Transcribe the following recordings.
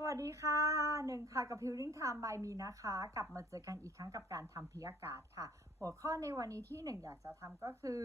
สวัสดีค่ะหนึ่งค่ะกับ Healing Time by มีนะคะ กลับมาเจอกันอีกครั้งกับการทำพิอากาศค่ะ หัวข้อในวันนี้ที่หนึ่งอยากจะทำก็คือ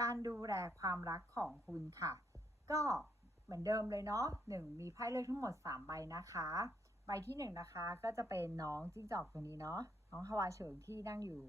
การดูแลความรักของคุณค่ะ ก็เหมือนเดิมเลยเนาะหนึ่งมีไพ่เลือกทั้งหมด 3 ใบนะคะ ใบที่1นงนะคะก็จะเป็นน้องจิ้งจอกตัวนี้เนาะน้องฮาวาเฉิงที่นั่งอยู่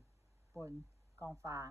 บนกองฟาง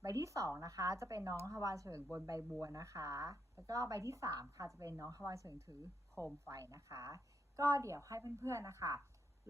ใบที่2นะคะ จะเป็นน้องฮาวาเฉิงบนใบบัวนะคะ แล้วก็ใบที่3ค่ะจะเป็นน้องฮาวาเฉิงถือโคมไฟนะคะ ก็เดี๋ยวให้เพื่อนๆนะคะ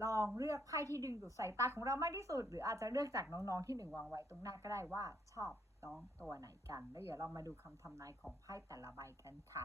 ลองเลือกไพ่ที่ดึงดูดสายตาของเรามากที่สุด หรืออาจจะเลือกจากน้องๆที่หนึ่งวางไว้ตรงหน้าก็ได้ว่าชอบน้องตัวไหนกัน แล้วเดี๋ยวเรามาดูคำทำนายของไพ่แต่ละใบกันค่ะ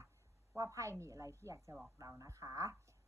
ว่าไพ่มีอะไรที่อยากจะบอกเรานะคะ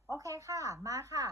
โอเคค่ะมาค่ะ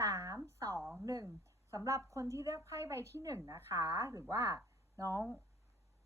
สามสองหนึ่งสำหรับคนที่เลือกไพ่ใบที่หนึ่งนะคะ หรือว่าน้อง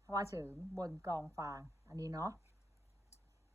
ฮวาเฉิงบนกองฟางอันนี้เนาะ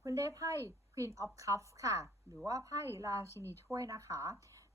คุณได้ไพ่ Queen of Cups ค่ะ หรือว่าไพ่ราชินีถ้วยนะคะ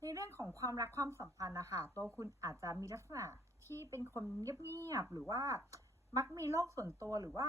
ในเรื่องของความรักความสัมพันธ์นะคะตัวคุณอาจจะมีลักษณะที่เป็นคนเงียบๆหรือว่ามักมีโลกส่วนตัวหรือว่า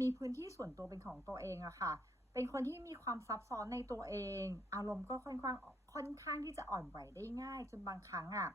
มีพื้นที่ส่วนตัวเป็นของตัวเองอะค่ะ เป็นคนที่มีความซับซ้อนในตัวเอง อารมณ์ก็ค่อนข้างค่อนข้างที่จะอ่อนไหวได้ง่าย จนบางครั้งอะ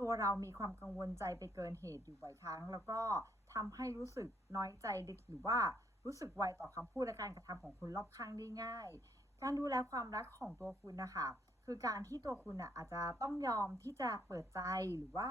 ตัวเรามีความกังวลใจไปเกินเหตุอยู่บ่อยครั้ง แล้วก็ทำให้รู้สึกน้อยใจหรือว่า รู้สึกไวต่อคำพูดและการกระทำของคนรอบข้างได้ง่าย การดูแลความรักของตัวคุณนะคะคือการที่ตัวคุณอะอาจจะต้องยอมที่จะเปิดใจหรือว่า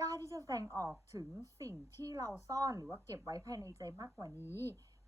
กล้าที่จะแสดงออกถึงสิ่งที่เราซ่อนหรือว่าเก็บไว้ภายในใจมากกว่านี้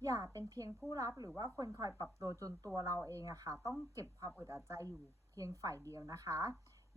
อย่าเป็นเพียงผู้รับหรือว่าคนคอยปรับตัวจนตัวเราเองอะค่ะ ต้องเก็บความอึดอัดใจอยู่เพียงฝ่ายเดียวนะคะ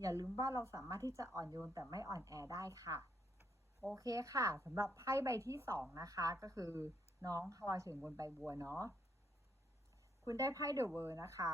อย่าลืมว่าเราสามารถที่จะอ่อนโยนแต่ไม่อ่อนแอได้ค่ะ โอเคค่ะสำหรับไพ่ใบที่สองนะคะก็คือน้องฮาวาเฉิงบนใบบัวเนาะคุณได้ไพ่เดอะเวอร์นะคะ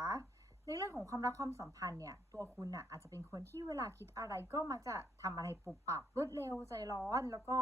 ในเรื่องของความรักความสัมพันธ์เนี่ยตัวคุณน่ะอาจจะเป็นคนที่เวลาคิดอะไรก็มักจะทำอะไรปุบปับรวดเร็วใจร้อน แล้วก็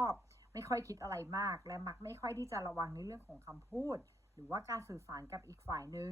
ไม่ค่อยคิดอะไรมาก และมักไม่ค่อยที่จะระวังในเรื่องของคำพูด หรือว่าการสื่อสารกับอีกฝ่ายหนึ่ง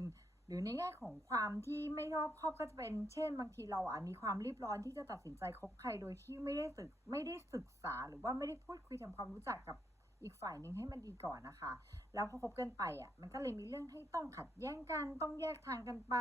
รือในแง่ของความที่ไม่รอบคอบก็จะเป็น เช่น บางทีเราอาจมีความรีบร้อนที่จะตัดสินใจคบใครโดยที่ไม่ได้ศึกไม่ได้ศึกษาหรือว่าไม่ได้พูดคุยทำความรู้จักกับอีกฝ่ายหนึ่งให้มันดีก่อนนะคะ แล้วพอคบกันไปอะ มันก็เลยมีเรื่องให้ต้องขัดแย้งกัน ต้องแยกทางกันไป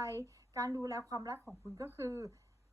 การดูแลความรักของคุณก็คือ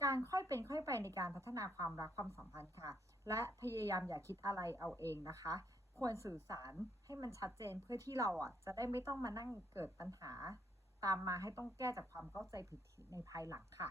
การค่อยเป็นค่อยไปในการพัฒนาความรักความสัมพันธ์ค่ะ และพยายามอย่าคิดอะไรเอาเองนะคะ ควรสื่อสารให้มันชัดเจนเพื่อที่เราอะจะได้ไม่ต้องมานั่งเกิดปัญหา ตามมาให้ต้องแก้จากความเข้าใจผิดในภายหลังค่ะ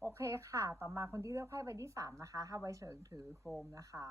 โอเคค่ะ ต่อมาคนที่เลือกไพ่ใบที่สามนะคะฮาวายเฉิงถือโคมนะคะ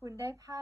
คุณได้ไพ่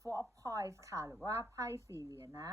Four of Coins ค่ะ หรือว่าไพ่สี่เหรียญนะ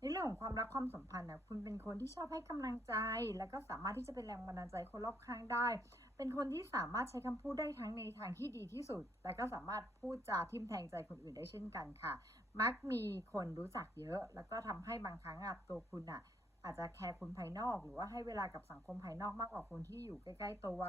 ในเรื่องของความรักความสัมพันธ์นะคุณเป็นคนที่ชอบให้กำลังใจ แล้วก็สามารถที่จะเป็นแรงบันดาลใจคนรอบข้างได้ เป็นคนที่สามารถใช้คำพูดได้ทั้งในทางที่ดีที่สุดแต่ก็สามารถพูดจาทิมแทงใจคนอื่นได้เช่นกันค่ะ มักมีคนรู้จักเยอะ แล้วก็ทำให้บางครั้งอะตัวคุณอะ อาจจะแคร์คนภายนอก หรือว่าให้เวลากับสังคมภายนอกมากกว่าคนที่อยู่ใกล้ ๆ ตัว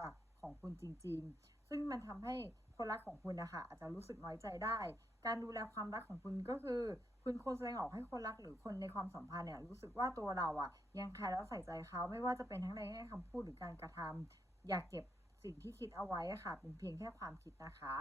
ของคุณจริง ๆ ซึ่งมันทำให้คนรักของคุณนะคะอาจจะรู้สึกน้อยใจได้ การดูแลความรักของคุณก็คือ คุณควรแสดงออกให้คนรักหรือคนในความสัมพันธ์เนี่ยรู้สึกว่าตัวเราอะยังแคร์แล้วใส่ใจเขาไม่ว่าจะเป็นทั้งในแง่คำพูดหรือการกระทำอย่าเก็บสิ่งที่คิดเอาไว้ค่ะ เป็นเพียงแค่ความคิดนะคะ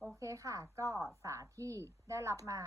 โอเคค่ะ ก็สาที่ได้รับมา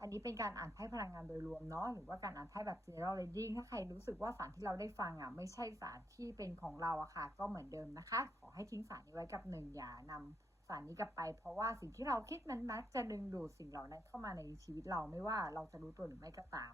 อันนี้เป็นการอ่านไพ่พลังงานโดยรวมเนาะหรือว่าการอ่านไพ่แบบ general reading ถ้าใครรู้สึกว่าสารที่เราได้ฟังอะไม่ใช่สารที่เป็นของเราอะค่ะ ก็เหมือนเดิมนะคะ ขอให้ทิ้งสารนี้ไว้กับหนึ่งอย่านำสารนี้กลับไป เพราะว่าสิ่งที่เราคิดมันมักจะดึงดูดสิ่งเหล่านั้นเข้ามาในชีวิตเราไม่ว่าเราจะรู้ตัวหรือไม่ก็ตาม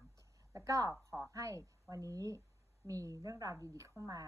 แล้วก็ขอให้วันนี้มีเรื่องราวดีๆเข้ามา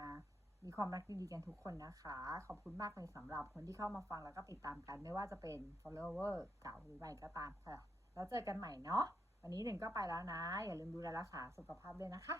มีความรักดีๆกันทุกคนนะคะ ขอบคุณมากเลยสำหรับคนที่เข้ามาฟังแล้วก็ติดตามกันไม่ว่าจะเป็น follower เก่าหรือใหม่ก็ตามค่ะ แล้วเจอกันใหม่เนาะวันนี้หนึ่งก็ไปแล้วนะ อย่าลืมดูแลรักษาสุขภาพด้วยนะคะ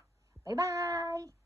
บ๊ายบาย